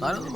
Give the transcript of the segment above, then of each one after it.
സാധനമൊന്നും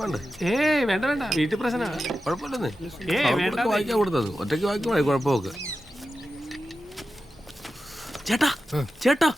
വേണ്ട വേണ്ട. വീട്ടിൽ പ്രശ്നമാണ് കുഴപ്പമില്ലെന്നേ. ഏയ് വേണ്ട. വായിക്കാൻ കൊടുത്തത്. ഒറ്റയ്ക്ക് വായിക്കുമ്പോഴേ കുഴപ്പമൊക്കെ. ചേട്ടാ ചേട്ടാ.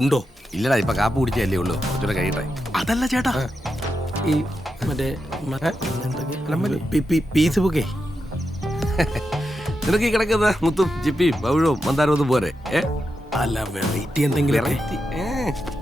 ഉണ്ടോ? ഇല്ലടാ ഇപ്പൊ കാപ്പ് കുടിച്ചല്ലേ ഉള്ളൂ. ഒറ്റ കഴിയട്ടെ. അതല്ല ചേട്ടാ. ഈ മറ്റേ പീസ് ബുക്കേ? നിനക്ക് ഈ കിടക്കുന്ന മുത്തും ചിപ്പിയും പവിഴവും മന്ദാരവും പോരെ? ഏ? അല്ല വെറൈറ്റി എന്തെങ്കിലും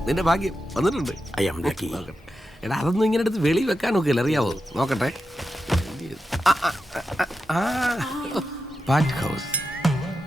നിന്റെ ഭാഗ്യം വന്നിട്ടുണ്ട്. I'm lucky. എടാ അതൊന്നും ഇങ്ങനെ എടുത്ത് വെളി വെക്കാൻ നോക്കില്ല അറിയാവോ? നോക്കട്ടെ. പാറ്റ് ഹൗസ്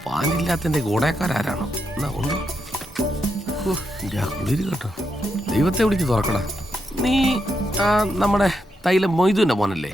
പാനില്ലാത്തതിന്റെ ഗുണക്കാരാരാണോ എന്നാ ഉണ്ടോ? കുളിര് കേട്ടോ. ദൈവത്തെ വിളിച്ച് തുറക്കടാ. നീ നമ്മുടെ തൈലം മൊയ്തുവിന്റെ മോനല്ലേ.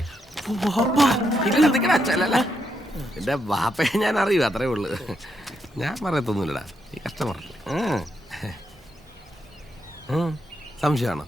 എന്റെ ബാപ്പയെ ഞാൻ അറിയൂ അത്രേ ഉള്ളു. ഞാൻ പറയത്തൊന്നുമില്ലടാ. കസ്റ്റമർ സംശയമാണ്?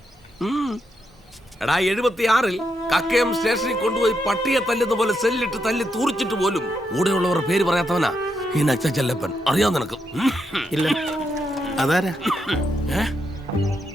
എടാ എഴുപത്തി ആറിൽ കക്കയം സ്റ്റേഷനിൽ കൊണ്ടുപോയി പട്ടിയെ തല്ലുന്ന പോലെ സെല്ലിട്ട് തല്ലി തൂറിച്ചിട്ട് പോലും കൂടെയുള്ളവർ പേര് പറയാത്തവനാ. ഈ നച്ച ചെല്ലപ്പൻ അറിയാൻ നിനക്ക്. ഇല്ല. അതാരാ?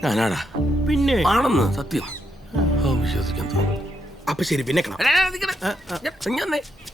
ഞാനാടാ. പിന്നെ? ആണെന്ന് സത്യം. വിശ്വസിക്കാൻ തോന്നുന്നു. അപ്പൊ ശരി പിന്നെ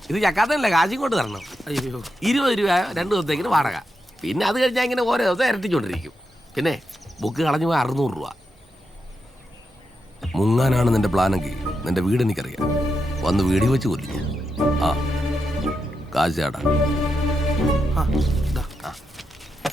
ഇത് ചക്കാത്തല്ല കാശും കൊണ്ട് തരണം. അയ്യോ. ഇരുപത് രൂപ രണ്ടു ദിവസത്തേക്കിന് വാടക. പിന്നെ അത് കഴിഞ്ഞാൽ ഇങ്ങനെ ഓരോ ദിവസം ഇരട്ടിച്ചോണ്ടിരിക്കും. പിന്നെ ബുക്ക് കളഞ്ഞു പോയി അറുന്നൂറ് രൂപ. മുങ്ങാനാണ് നിന്റെ പ്ലാനെങ്കിൽ നിന്റെ വീട് എനിക്കറിയാം. വന്ന് വീടി വെച്ച് കൊല്ലിഞ്ഞ ആ കാശാടാ.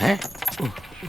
ഏ?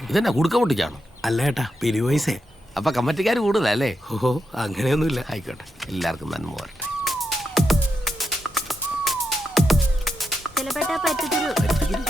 ഇതെന്നാ കുടുക്ക പൊട്ടിക്കാണോ അല്ല ഏട്ടാ പിരിവൈസേ അപ്പൊ കമ്മറ്റിക്കാർ കൂടുതലല്ലേ? ഓഹോ അങ്ങനെയൊന്നുമില്ല. ആയിക്കോട്ടെ എല്ലാവർക്കും നന്മ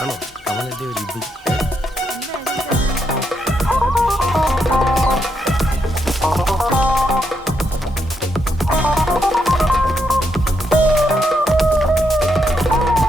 ആണോ? കമലിന്റെ ഒരു ഇത്.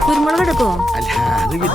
കുരുമുളക് എടുക്കുമോ അല്ല അത് ഇത്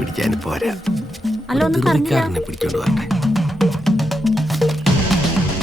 പിടിക്കാൻ പോരാ. അല്ല ഒന്ന് പറഞ്ഞില്ല ധൃതിക്കാരനെ പിടിച്ചോണ്ട് വരട്ടെ.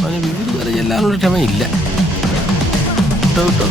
അവന് വീട് വരെ ചെല്ലാനുള്ള ക്ഷമയില്ല. കേട്ടോ, കേട്ടോ.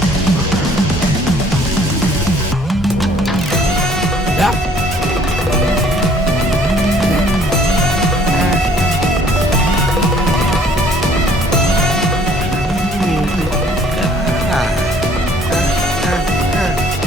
ദാ.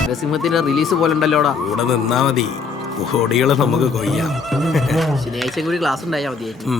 നരസിംഹത്തിന്റെ റിലീസ് പോലെ ഉണ്ടല്ലോടാ. കൂടെ നിന്നാ മതി. കോടികളെ നമുക്ക് കൊയ്യാം. ശനിയാഴ്ച കൂടി ക്ലാസ് ഉണ്ടായാ മതിയായിരുന്നു.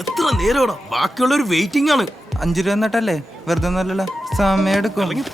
എത്ര എടാ ബാക്കിയുള്ള ഒരു വെയിറ്റിംഗ് ആണ്. അഞ്ചു രൂപ എന്നിട്ടല്ലേ? വെറുതെ ഒന്നുമല്ലല്ലോ. സമയം എടുക്കും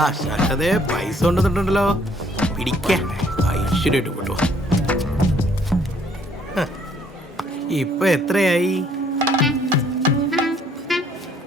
ആ പൈസ കൊണ്ടുവന്നിട്ടുണ്ടല്ലോ. പിടിക്കാൻ ഐശ്വര്യമായിട്ട് കിട്ടുമോ ഇപ്പൊ എത്രയായി?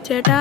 ചേട്ടാ.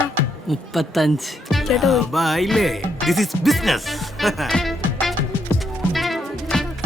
മുപ്പത്തഞ്ച്. ചേട്ടാ ആയില്ലേ ദിസ് ഈസ് ബിസിനസ്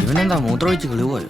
ഇവനെന്താ മൂത്രമൊഴിച്ച് കിളിപോയോ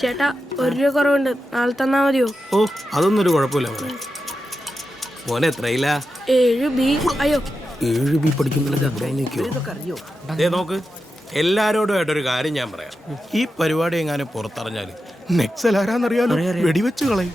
ചേട്ടാ ഒരു രൂപ കുറവുണ്ട്. നാളെ തന്നാ മതിയോ? ഓ അതൊന്നും ഒരു കുഴപ്പമില്ല മോനെ മോനെ എത്രയില്ല ഏഴ് ബി അയ്യോ. ഏഴ് ബി പഠിക്കുന്നില്ല ദേ നോക്ക് എല്ലാരോടും ആയിട്ടൊരു കാര്യം ഞാൻ പറയാം ഈ പരിപാടി എങ്ങാനും പുറത്തറിഞ്ഞാൽ നെക്സൽ ആരാന്നറിയാലോ വെടിവെച്ച് കളയും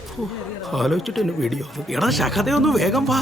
ആലോചിച്ചിട്ട് എന്നെ വെടിയോ എടാ ശഖതേ ഒന്ന് വേഗം വാ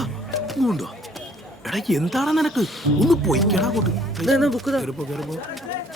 ഇങ്ങോട്ട് വാ. എടാ എന്താണ് നിനക്ക് ഒന്ന് പൊയ്ക്കടാ കൊണ്ട് കേറിപ്പോ, കേറിപ്പോ.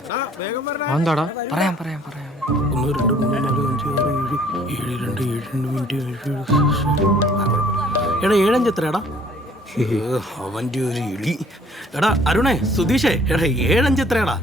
എടാ, വേഗം വരടാ. എന്താടാ പറയാം പറയാം പറയാം ഒന്ന് രണ്ട് മൂന്ന് നാല് അഞ്ച് ആറ് ഏഴ് ഏഴ് രണ്ട് ഏഴ് രണ്ട് മിനിറ്റ് ഏഴ് എടാ ഏഴഞ്ച് എത്രയാടാ അവന്റെ ഒരു ഇളി. എടാ അരുണേ സുധീഷേ എടാ ഏഴഞ്ച് എത്രയാടാ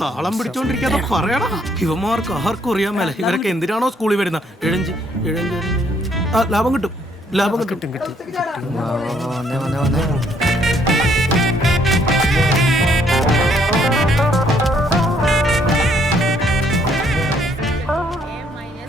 താളം പിടിച്ചോണ്ടിരിക്കാതെ പറയടാ. ഇവന്മാർക്ക് ആർക്കും അറിയാൻ മേലെ. ഇവരൊക്കെ എന്തിനാണോ സ്കൂളിൽ വരുന്നത്? ഏഴഞ്ച് ഏഴഞ്ച്. ആ ലാഭം കിട്ടും. ലാഭം കിട്ടും. കിട്ടും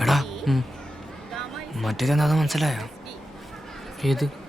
എടാ മറ്റേതെന്താ മനസ്സിലായോ? ഏത്?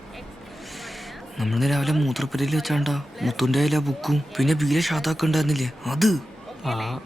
നമ്മൾ രാവിലെ മൂത്രപ്പുരയിൽ വെച്ചാണ്ട. മുത്തുന്റെ കയ്യിലെ ബുക്കും. പിന്നെ ബീരെ ഷാത്താക്ക് ഉണ്ടായിരുന്നില്ലേ? അത്. ആ.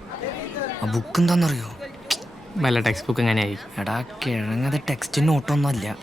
ആ ബുക്ക് എന്താണെന്നറിയോ വല്ല ടെക്സ്റ്റ് ബുക്ക് എങ്ങനെയായി എടാ കിഴങ്ങത് ടെക്സ്റ്റ് നോട്ടൊന്നല്ല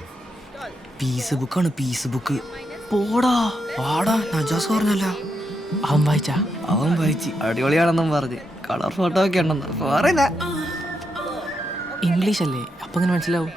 പീസ് ബുക്കാണ് പീസ് ബുക്ക് പോടാ പാടാ നജാസ് പറഞ്ഞല്ല. അവൻ വായിച്ചാ? അവൻ വായിച്ച്. അടിപൊളിയാണെന്നും പറഞ്ഞ്. കളർ ഫോട്ടോ ഒക്കെ ഉണ്ടെന്ന്. പറയില്ല ഇംഗ്ലീഷ് അല്ലേ അപ്പൊ അങ്ങനെ മനസ്സിലാവും.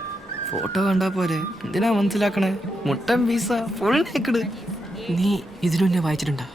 ഫോട്ടോ കണ്ടാ പോരെ. എന്തിനാ മനസ്സിലാക്കണേ? മുട്ടൻ പീസ ഫുൾ നേക്കട് നീ ഇതിനു മുന്നേ വായിച്ചിട്ടുണ്ടാ?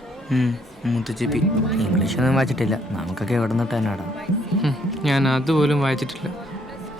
മുത്തുച്ചിപ്പി ഇംഗ്ലീഷൊന്നും വായിച്ചിട്ടില്ല. നമുക്കൊക്കെ എവിടെ നിന്നിട്ട് ഉം, ഞാൻ അതുപോലും വായിച്ചിട്ടില്ല.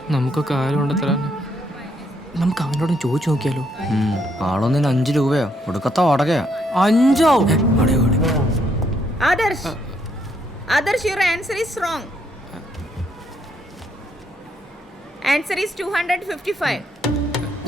നമുക്കൊക്കെ ആരും ഉണ്ടെത്തരാൻ നമുക്ക് അവനോടും ചോദിച്ചു നോക്കിയാലോ? ആളൊന്നിന് അഞ്ച് രൂപയോ? ഒടുക്കത്ത വാടകയോ. അഞ്ചോ? Adarsh Adarsh your answer is your answer is wrong. Answer is 255.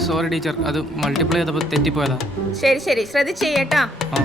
Sorry teacher അത് മൾട്ടിപ്ലൈ ചെയ്തപ്പോൾ തെറ്റിപ്പോയതാ. ശരി ശരി. ശ്രദ്ധിച്ച് ചെയ്യട്ടാ ആ.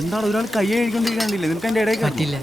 എന്താണ് ഒരാൾ കൈ കഴിക്കൊണ്ടിരിക്കാണ്ടില്ലേ നിനക്ക് എന്റെ ഇടയിൽ പറ്റില്ല.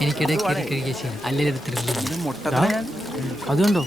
എനിക്കിടയിൽ കയറി കഴിക്കുക ചെയ്യാം. അല്ലെങ്കിൽ എടുത്തിട്ടില്ല മുട്ട അതുകൊണ്ടോ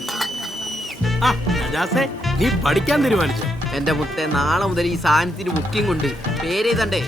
ആ നജാസേ നീ പഠിക്കാൻ തീരുമാനിച്ചു? എന്റെ മുത്തെ നാളെ മുതൽ ഈ സാധനത്തിന് ബുക്കിംഗ് ഉണ്ട്. പേര് എഴുതണ്ടേ?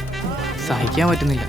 സഹിക്കാൻ പറ്റുന്നില്ല.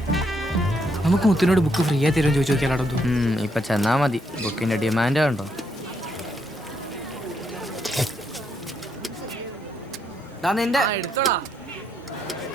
നമുക്ക് മുത്തിനോട് ബുക്ക് ഫ്രീ ആയി തരുമെന്ന് ചോദിച്ചു നോക്കിയാലോ ഇപ്പൊ ചെന്നാ മതി. ബുക്കിന്റെ ഡിമാൻഡ് ഉണ്ടോ?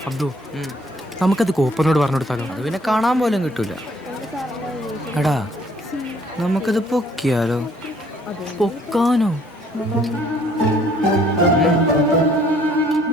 അബ്ദു നമുക്കത് കോപ്പനോട് പറഞ്ഞു കൊടുത്താലോ അത് പിന്നെ കാണാൻ പോലും കിട്ടൂല. എടാ നമുക്കത് പൊക്കിയാലോ? പൊക്കാനോ?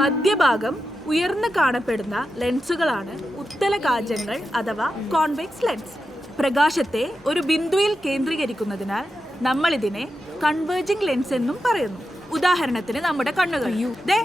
മധ്യഭാഗം ഉയർന്നു കാണപ്പെടുന്ന ലെൻസുകളാണ് ഉത്തല കാജങ്ങൾ അഥവാ കോൺവെക്സ് ലെൻസ്. പ്രകാശത്തെ ഒരു ബിന്ദുവിൽ കേന്ദ്രീകരിക്കുന്നതിനാൽ നമ്മൾ ഇതിനെ കൺവേർജിംഗ് ലെൻസ് എന്നും പറയുന്നു. ഉദാഹരണത്തിന് നമ്മുടെ കണ്ണുകൾ. ദേ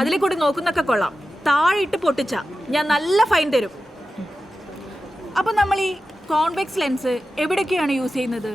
അതിലെ കൂടി നോക്കുന്നൊക്കെ കൊള്ളാം. താഴെ ഇട്ട് പൊട്ടിച്ച ഞാൻ നല്ല ഫൈൻ തരും. അപ്പൊ നമ്മൾ ഈ കോൺവെക്സ് ലെൻസ് എവിടൊക്കെയാണ് യൂസ് ചെയ്യുന്നത്?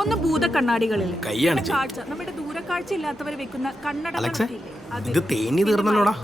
ഒന്ന് ഭൂത കണ്ണാടികളിൽ കൈയാണ് നമ്മുടെ കാഴ്ച നമ്മുടെ ദൂരക്കാഴ്ച ഇല്ലാത്തവർ വെക്കുന്ന കണ്ണട ഇത് തേഞ്ഞു തീർന്നല്ലോടാ.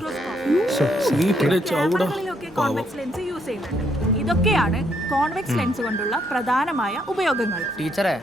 ലെൻസ് യൂസ് ചെയ്യുന്നുണ്ട്. ഇതൊക്കെയാണ് കോൺവെക്സ് ലെൻസ് കൊണ്ടുള്ള പ്രധാനമായ ഉപയോഗങ്ങൾ. ടീച്ചറെ.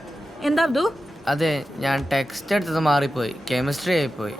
എന്താ അബ്ദു? അതെ ഞാൻ ടെക്സ്റ്റ് എടുത്തത് മാറിപ്പോയി. കെമിസ്ട്രി ആയിപ്പോയി.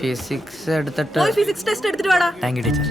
ഫിസിക്സ് എടുത്തിട്ട് പോയി ഫിസിക്സ് ടെസ്റ്റ് എടുത്തിട്ട് വാടാ. താങ്ക് യു ടീച്ചർ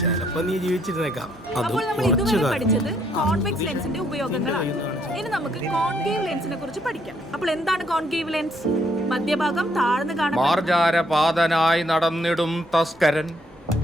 ചിലപ്പോ നീ ജീവിച്ചിരുന്നേക്കാം. അപ്പോൾ നമ്മൾ ഇതുവരെ പഠിച്ചത് കോൺവെക്സ് ലെൻസിന്റെ ഉപയോഗങ്ങളാണ്. ഇനി നമുക്ക് കോൺകേവ് ലെൻസിനെ കുറിച്ച് പഠിക്കാം. അപ്പോൾ എന്താണ് കോൺകേവ് ലെൻസ് മധ്യഭാഗം താഴ്ന്നു കാണുന്ന മാർജാരപാതനായി നടന്നിടും തസ്കരൻ.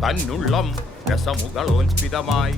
തന്നുള്ളം രസമുകളോൽപിതമായി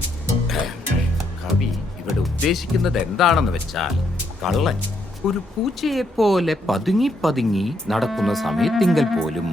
കവി ഇവിടെ ഉദ്ദേശിക്കുന്നത് എന്താണെന്ന് വെച്ചാൽ കള്ളൻ ഒരു പൂച്ചയെ പോലെ പതുങ്ങി പതുങ്ങി നടക്കുന്ന സമയത്തിങ്കൽ പോലും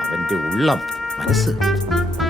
അവന്റെ ഉള്ളം മനസ്സ്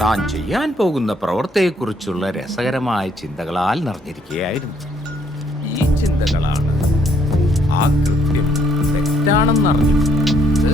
താൻ ചെയ്യാൻ പോകുന്ന പ്രവൃത്തിയെക്കുറിച്ചുള്ള രസകരമായ ചിന്തകളാൽ നിറഞ്ഞിരിക്കുകയായിരുന്നു. ഈ ചിന്തകളാണ് ആ കൃത്യം തെറ്റാണെന്നറിഞ്ഞിട്ട്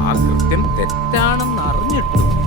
ആ കൃത്യം തെറ്റാണെന്ന് അറിഞ്ഞിട്ടും അത്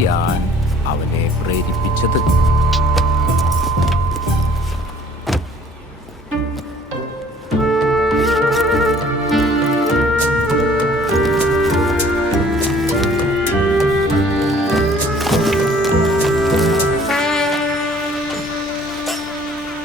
ചെയ്യാൻ അവനെ പ്രേരിപ്പിച്ചത്.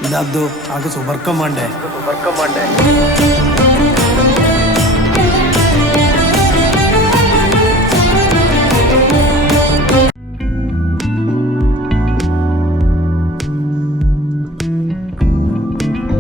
ഇതാ ആകെ സുബർക്കം വേണ്ടേ?